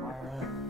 Wow.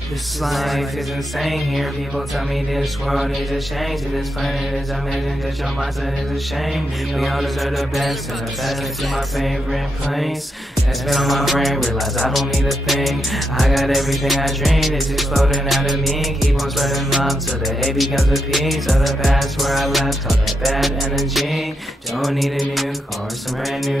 This life is insane here. People tell me this world is a change. And this planet is amazing. That your mindset is a shame. We all deserve the best. And the best is my favorite place. That's been on my brain. Realize I don't need a thing. I got everything I dreamed. It's exploding out of me. Keep on spreading love till the A becomes a piece of the past where I left all that bad energy. Don't need a new car, some brand new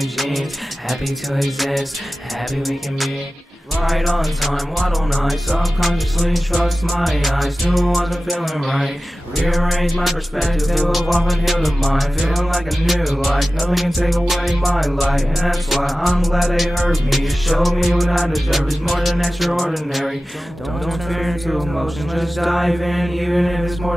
jeans. Happy to exist. Happy we can be. Right on time, why don't I subconsciously trust my eyes? Knew I wasn't feeling right. Rearrange my perspective, evolve and heal the mind. Feeling like a new life, nothing can take away my light. And that's why I'm glad they heard me. Show me what I deserve is more than extraordinary. Don't, don't fear into emotion, just dive in, even if it's more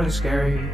than scary.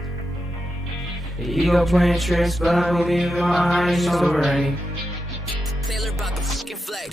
The ego playing tricks, but I believe in my highest sovereignty.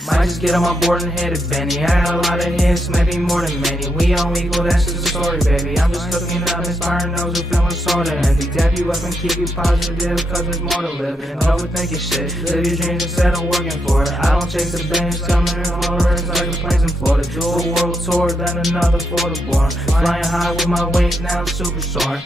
Might just get on my board and hit it, Benny. I got a lot of hits, maybe more than many. We all equal, that's just a story, baby. I'm just looking up, inspiring those who feeling sorta empty. Dab you up and keep you positive, cause there's more to live. And overthinking shit. Live your dreams instead of working for it. I don't chase the bangs coming in Florida, like the planes in Florida. Do a world tour, then another for the born. Flying high with my wings, now I'm super soaring.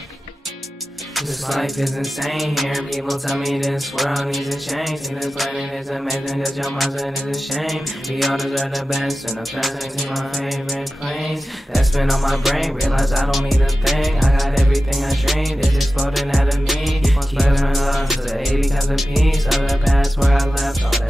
This life is insane here. People tell me this world needs a change. See, this planet is amazing, cause your mindset is a shame. We all deserve the best, and the best is my favorite place. That's been on my brain. Realize I don't need a thing. I got everything I dreamed. It's exploding out of me. Keep on spreading love to the A becomes a piece of the past where I left all that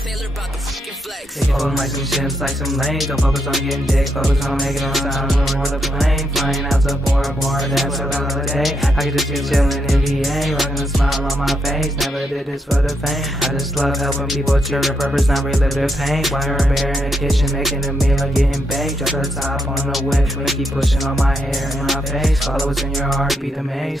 Taylor about the fucking flex. They callin' like some chimps, like some lame. Don't focus on getting dick, focus on making a sound. I'm on the plane, flying out to Bora Bora, that's another day. I get to chill, chillin' NBA, rockin' a smile on my face. Never did this for the fame. I just love helping people cheer their purpose, not relive their pain. Wire and bear in the kitchen, making a meal or getting baked. Drop the top on the whip, we keep pushing on my hair and my face. Follow what's in your heart, beat the maze.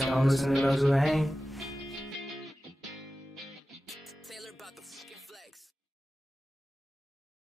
Don't listen to those who ain't. Taylor about the fucking flex.